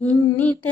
ఇన్నిట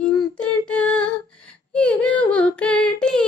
ఇంతట ఇరవొకటి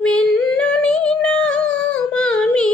వెన్నుని నామామి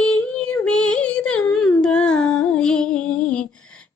వేదం దాయే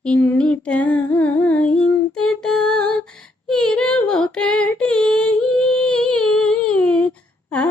ఇన్నిట ఇంతట ఇరవొకటి ఆ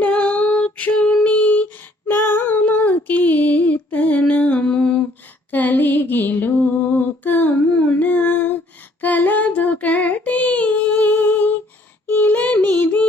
నలినదడాక్షుని కీర్తనము కలిగి లోకమున కలదొకటి ఇలనిది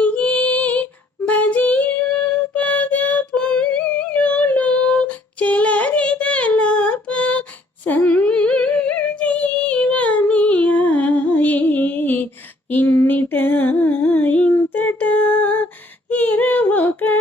భజింపగ పుణ్యులు చెలరిదలప సంజీవని ఆయే. ఇన్నిట ఇంతట ఇరవొకటి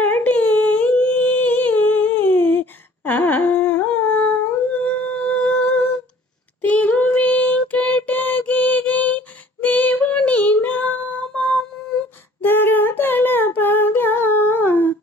తిరువెంకటగిరి దేవుని నామము ధరతలపగా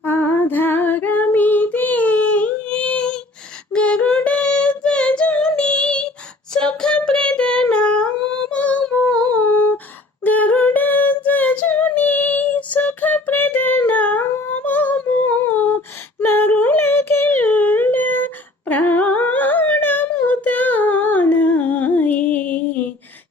ఆధారమిది. గరుడ ధ్వజుని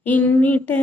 ഇന്നിട്ട്